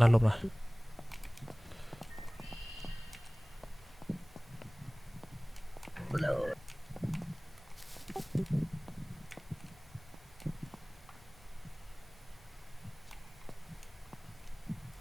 นั่นลบนะ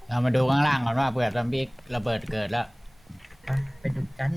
เรามาดูข้างล่างก่อนว่าเผื่อซอมบี้ระเบิดเกิดแล้วอะไปดูกัน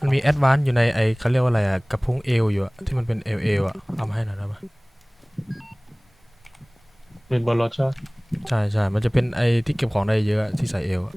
มันมีแอดวานซ์อยู่ในไอเขาเรียกว่าอะไรอะกระพุ้งเอวอยู่อะที่มันเป็นเอวเอวอะเอามาให้หน่อยได้ปะเป็นบนรถใช่ไหมใช่ใช่มันจะเป็นไอที่เก็บของได้เยอะอะที่ใส่เอวอะ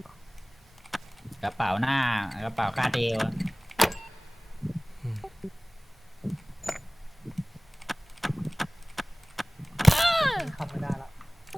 กระเป๋าหน้ากระเป๋าคาดเอว ขับไม่ได้ละ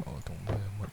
โอ้ถุงมือหมด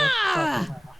รถจอดตรงไหนวะ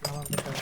แล้วมันไปเจอ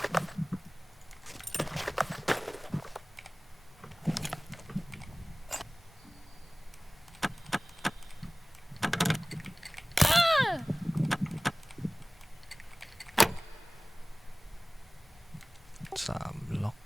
สามล็อก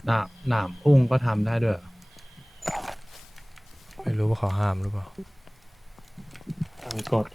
ห นามหนามพุ่งก็ทำได้ด้วยไม่รู้ว่าเขาห้ามหรือเปล่าทางกด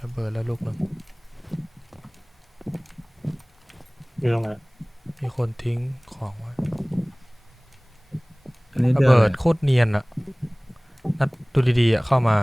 ระเบิดแล้วลูกหนึงอยู่ตรงไหนมีคนทิ้งของไว้อันนี้ระเดินเบิดโคตรเนียนอะนัดดูดีๆอะเข้ามา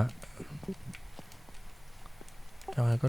ยังไงก็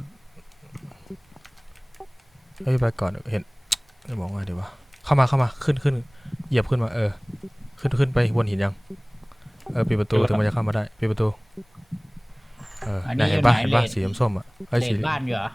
เฮ้ยไปก่อนเดี๋ยวเห็นจะบอกว่าเดี๋ยววะเข้ามาเข้ามาขึ้นขึ้นเหยียบขึ้นมาเออ ขึ้นขึ้นไปบนหินยัง เออปิดประตูถึงมันจะเข้ามาได้ปิดประตู เออน่ะเห็นปะเห็นปะสีส้มๆอะไอ้เลสีนบ้านอยู่เหรอ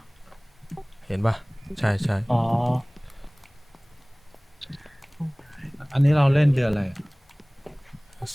เห็นปะใช่ใช่อ๋อ อันนี้เราเล่นเดือนอะไร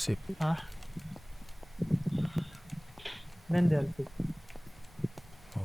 สิบฮะเล่นเดือนสิบ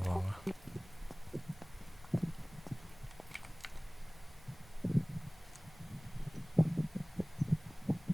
มองอะ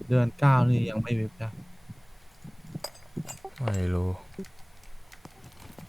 เดือนเก้านี่ยังไม่วิบนะไม่รู้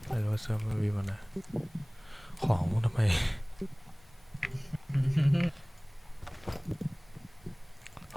ไม่รู้ว่าเสื้อมันวีมันนะของทำไม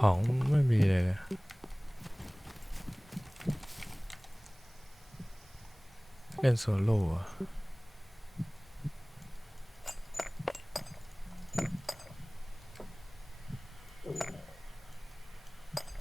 ของไม่มีเลยนะเล่นโซโล่อะ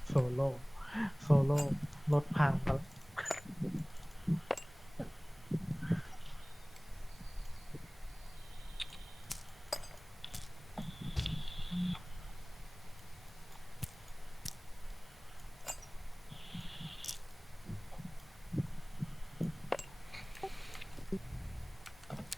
โซโล่โซโล่รถพังไปแล้ว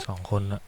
สอง คนละ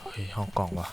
เฮ้ยห้องกล่องว่ะ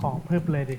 ของเพิ่มเลยดิ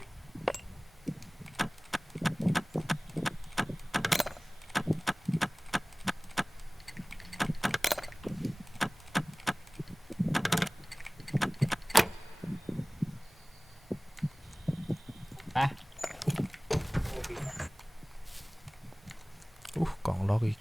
อู้กล่องล็อกอีก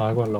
ร้อยกว่าโล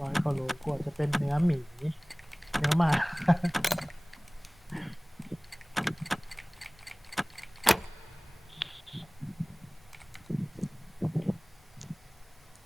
ร้อยกว่าโลกว่าจะเป็นเนื้อหมี เนื้อหมา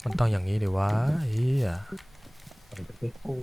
มันต้องอย่างนี้ดิวะเฮียกู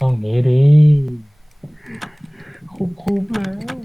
ต้องนี้ดิ คุ้มคุ้มๆแล้ว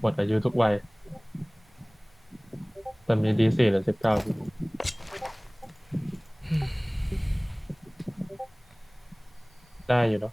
หมดอายุทุกวัย แต่มีดีสี่หรือสิบเก้าได้อยู่เนาะ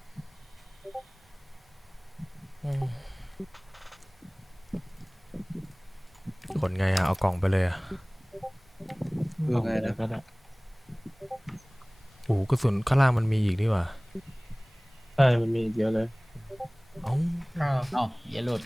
ขนไงอะเอากล่องไปเลยอะเพื่อไงนะ ก็ได้โอ้โหกระสุนข้างล่างมันมีอีกนี่หว่าใช่มันมีอีกเยอะเลย เอ้า อ้าวเอ้าอย่าหลุด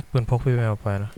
กปืนพกพี่ไม่เอาไปนะ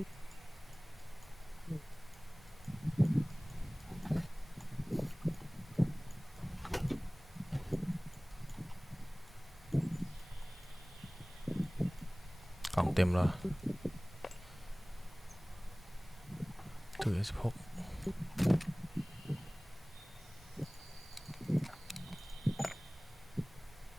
กล่องเต็มแล้วถือสิพก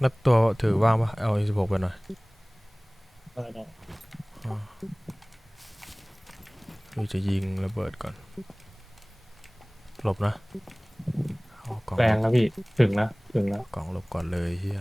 แล้วตัวถือว่างปะเอาสิพกไปหน่อยได้ได้คือจะยิงระเบิดก่อน หลบนะเอากล่องแรงนะพี่ ถึงนะถึงนะกล่องหลบก่อนเลยเฮีย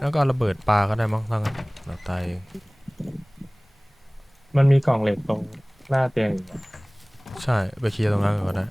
แล้วก็เอาระเบิดปลาก็ได้มั้งทั้งนั้นเราตายเองมันมีกล่องเหล็กตรงหน้าเตียงอยู่อะ ใช่ไปเคลียร์ตรงนั้นก่อนก็ได้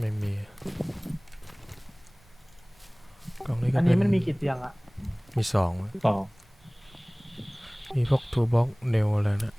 ไม่มีกล่องนี้ก็อันเป็นี้นมันมีกี่เตียงอะมีสองสองมีพวกทูบ็อกเนลอะไรนะ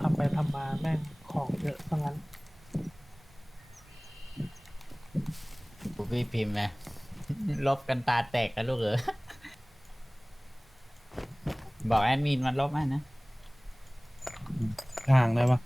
ทำไปทำมาแม่งของเยอะซะงั้น พี่พิมพ์ไหมลบกันตาแตกกันลูกเออบอกแอดมินมันลบให้นะ จ้างได้ปะ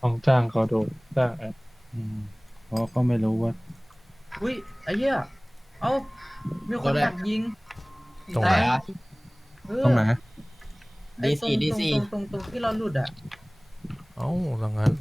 ต้องจ้างเขาดูจ้างแอดอืมเพราะก็ไม่รู้ว่า อุ้ยไอ้เหี้ย เอ้า มีคนโดนอะไรดักยิงตรงไหนอะเออตรงไหนไอ้ตรงดีสี่ตรงตรงตรงตรงที่เราหลุดอะ เอ้าดังนั้น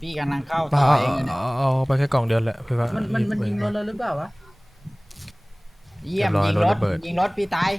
พี่กำลังเข้าเปล่าต่อเอาเองเลยเนี่ยเอาเอาไปแค่กล่องเดียวแหละพี่ว่ามันมันมันรีบยิงไปเราเลยหรือเปล่าวะเยี่ยมเรียิยงบร้อยรรถถระเบิดยิงรถพี่ตาย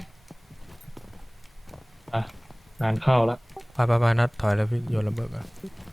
งานเข้าแล้วไปไปไปนัดถอยแล้วพี่โยนระเบิดกัน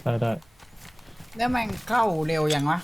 ได้ได้แล้วแม่งเข้าเร็วยังวะ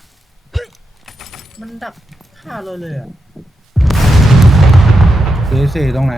มันดักฆ่าเราเลยอะดีสี่ตรงไหน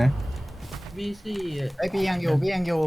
V4 ไอยพี่ยังอยู่พี่ยังอยู่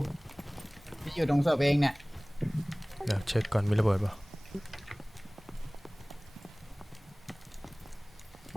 พี่อยู่ตรงศพเองเนี่ยเดี๋ยวเช็คก่อนมีระเบิดป่ะ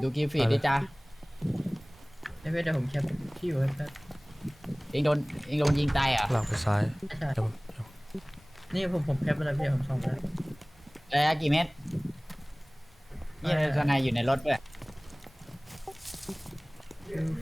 ดูกีฟีดไปเลยดิจ้าไอ้เว้ยเดี๋ยวผมแคปที่อยู่แป๊บเองโดนเองโดนยิงตายเหรอะลากไปซ้ายๆใช่เดี๋ยวผมเดี๋ยวนี่ผมผมแคปไปแล้วพี่ผมส่องไปแล้ว ระยะกี่เมตรนี่ในสนายอยู่ในรถด้วย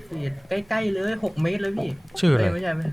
ฟีดใกล้ๆเลยหกเมตรเลยพี่ชื่ออะไรเยไม่ใช่ไม่ใช่